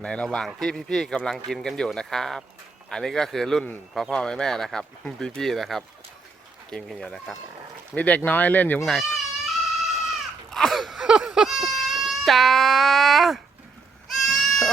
ในระหว่างที่พี่ๆกำลังกินกันอยู่นะครับ อันนี้ก็คือรุ่นพ่อพ่อแม่แม่นะครับ พี่ๆนะครับ กินกันอยู่นะครับ มีเด็กน้อยเล่นอยู่ข้างในจ้า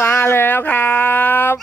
มาแล้วครับ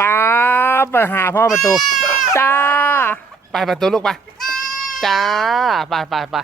ป๊าไปหาพ่อประตู จ้า ไปประตูลูกไป จ้า ไปไปไป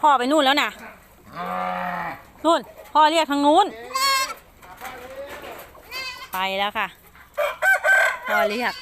พ่อไปนู่นแล้วน่ะนู่น พ่อเรียกทางนู้น ไปแล้วค่ะ พ่อเรียก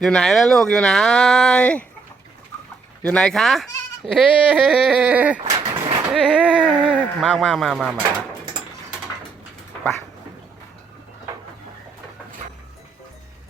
อยู่ไหนแล้วลูกอยู่ไหน อยู่ไหนคะ เอ๊ะเอ๊ะมามามามามาไป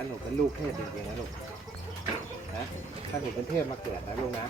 ถ้าหนูเป็นลูกเทพจริงๆนะลูกนะถ้าหนูเป็นเทพมาเกิดนะลูกนะ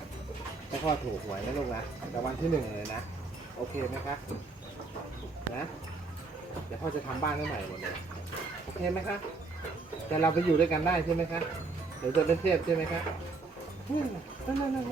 ถ้าพ่อถูกหวยนะลูกนะรางวัลที่หนึ่งเลยนะโอเคไหมคะนะเดี๋ยวพ่อจะทำบ้านให้ใหม่หมดเลยโอเคไหมคะแต่เราไปอยู่ด้วยกันได้ใช่ไหมคะหนูจะเป็นเทพใช่ไหมคะนั่นน่ะนั่นน่ะ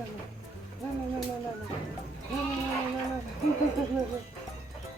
นั่นน่ะนั่นน่ะนั่นน่ะนั่นน่ะนั่นน่ะนั่นน่ะนั่นน่ะ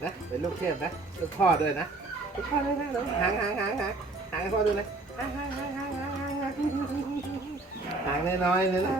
นะเป็นลูกเทพนะลูกพ่อด้วยนะลูกพ่อด้วยนะหนูหางหางหางหางหางให้พ่อดูเลยหางหางหางหางหางหางหางหางน้อยๆเลยนะ หางน้อยๆเลยนะ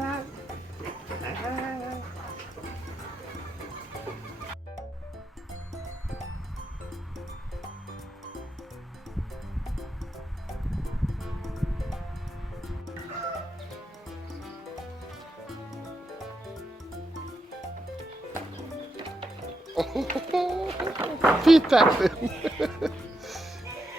พี่จัดเลย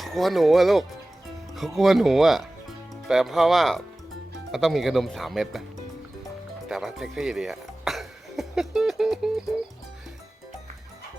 ขอหนูอะลูก เขากลัวหนูอะแต่เพราะว่ามันต้องมีกระดมสามเม็ดนะ แต่มันเซ็กซี่ดีอะ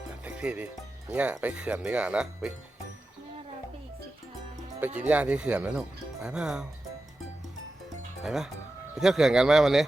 มันเซ็กซี่ดีเนี่ยไปเขื่อนดีกว่านะไปไปกินหญ้าที่เขื่อนนะลูกไปเปล่าไปปะไปเที่ยวเขื่อนกันไหมวันนี้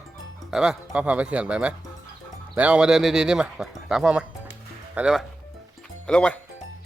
ไปปะพ่อพาไปเขื่อนไปไหมไหนออกมาเดินดีๆนี่มามาตามพ่อมามาเร็วมามาลงมา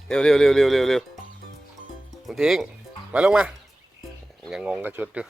เร็วเร็วเร็วเร็วเร็วเร็วคุณทิ้งมาลงมา ยังงงกับชุดด้วย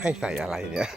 ให้ใส่อะไรเนี่ย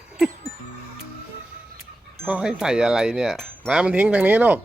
พ่อให้ใส่อะไรเนี่ย มามันทิ้งทางนี้ลูก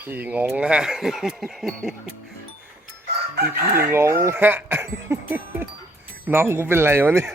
พี่งงนะฮะพี่พี่งงฮะน้องกูเป็นไรวะเนี่ย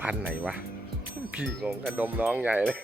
พันไหนวะ พี่งงกระดมน้องใหญ่เลย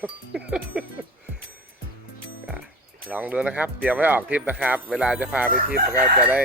ลองดูนะครับ เตรียมไว้ออกทริปนะครับ เวลาจะพาไปทริปก็จะได้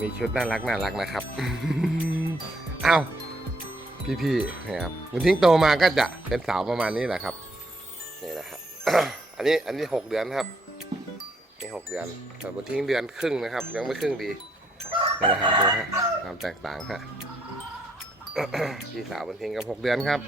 มีชุดน่ารักน่ารักนะครับเอ้าพี่ๆนะครับบุญทิ้งโตมาก็จะเป็นสาวประมาณนี้แหละครับนี่นะครับอันนี้อันนี้หกเดือนครับนี่หกเดือนแต่บุญทิ้งเดือนครึ่งนะครับ ยังไม่ครึ่งดีนี่นะครับดูฮะความแตกต่างฮะพี่สาวบุญทิ้งกับหกเดือนครับ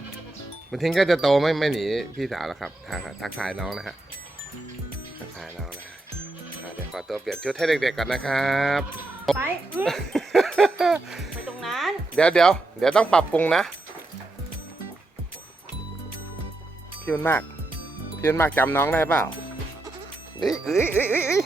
มันทิ้งก็จะโตไม่ไม่หนีพี่สาวแล้วครับทางทักทายน้องนะฮะ ทักทายน้องนะฮะอะเดี๋ยวขอตัวเปลี่ยนชุดให้เด็กๆก่อนนะครับ ไปอื้อไปตรงนั้นเดี๋ยวเดี๋ยวเดี๋ยวต้องปรับปรุงนะพี่มันมากพี่มันมากจำน้องได้เปล่าเอ้ยเอ้ยเอ้ยเอ้ยเอ้ย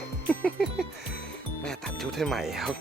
แม่ตัดชุดให้ใหม่ครับ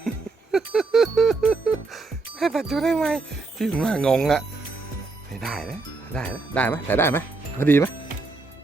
แม่ตัดชุดให้ใหม่พี่มันมากงงอะไม่ได้นะได้นะได้ไหมใส่ได้ไหมพอดีไหม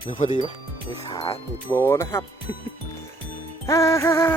หรือพอดีไหม มีขามีโบนะครับฮ่าฮ่าฮ่า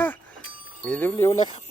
มีริ้วๆนะครับ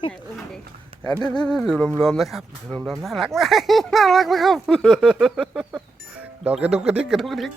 ไหนอุ้มดิเดี๋ยวเดี๋ยวเดี๋ยวเดี๋ยวรวมๆนะครับรวมๆน่ารักไหมน่ารักนะครับ ดอกกระดุกกระดิกกระดุกกระดิก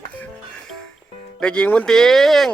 เด็กหญิงบุญติง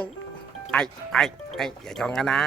ไอ้ไอ้ไอ้อย่าจองกันนะ